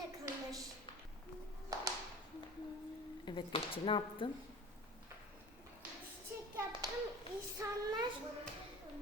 takılmış. Evet Gökçe ne yaptın? Çiçek yaptım. İnsanlar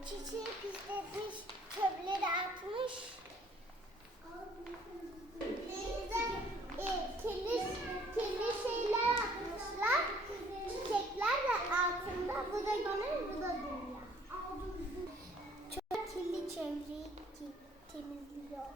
çiçeği pisletmiş, çöpleri atmış. Denize e, kirli, kirli şeyler atmışlar. Çiçekler de altında. Bu da güneş, bu da dünya. Çok kirli çevreyi temizliyor.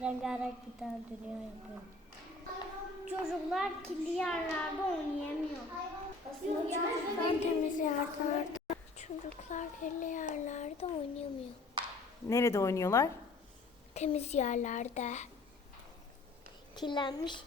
Rengarenk bir tane dünya yapıyorum. Çocuklar kirli yerlerde oynayamıyor. Ben temiz yerlerde, çocuklar kirli yerlerde oynayamıyor. Nerede oynuyorlar? Temiz yerlerde. Kirlenmiş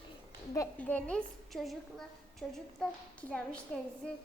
de- deniz çocukla çocuk da kirlenmiş denizi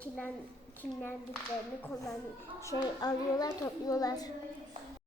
kirlen, kirlendiklerini kullan şey alıyorlar topluyorlar.